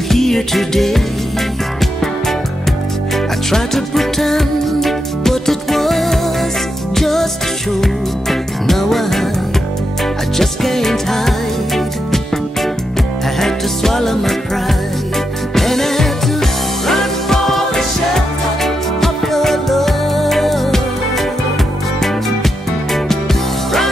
still here today. I tried to pretend, but it was just a show. Now I, I just can't hide. I had to swallow my.